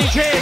He's in.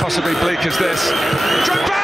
Possibly bleak as this. Drogba!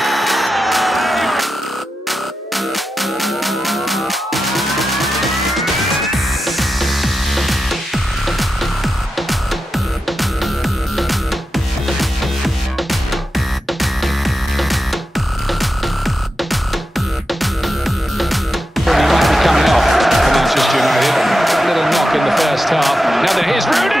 United. Little knock in the first half. Now Rooney!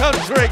Club and country.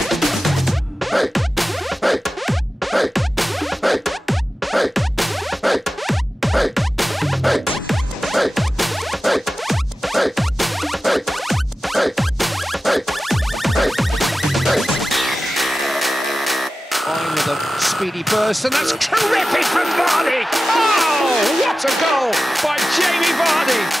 Line with a speedy burst, and that's terrific from Vardy! Oh, what a goal by Jamie Vardy!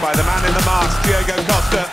By the man in the mask, Diego Costa.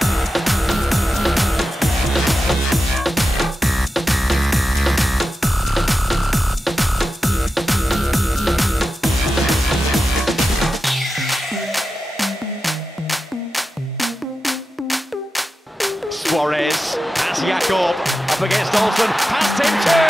Suarez, past Jakob, up against Olsen, past him too.